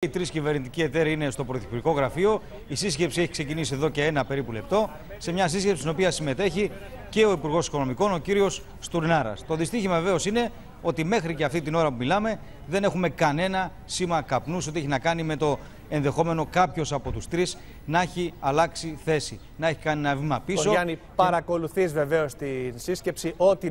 Οι τρεις κυβερνητικοί εταίροι είναι στο Πρωθυπουργικό Γραφείο. Η σύσκεψη έχει ξεκινήσει εδώ και ένα περίπου λεπτό. Σε μια σύσκεψη στην οποία συμμετέχει και ο Υπουργός Οικονομικών, ο κύριος Στουρνάρας. Το δυστύχημα βεβαίως είναι ότι μέχρι και αυτή την ώρα που μιλάμε δεν έχουμε κανένα σήμα καπνούς ότι έχει να κάνει με το ενδεχόμενο κάποιος από τους τρεις να έχει αλλάξει θέση, να έχει κάνει ένα βήμα πίσω. Τον Γιάννη, παρακολουθείς βεβαίως τη σύσκεψη. Ό,τι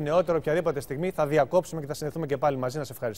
νεότερο, οποιαδήποτε στιγμή θα διακόψουμε και θα συνδεθούμε και πάλι μαζί. Να σε ευχαριστώ.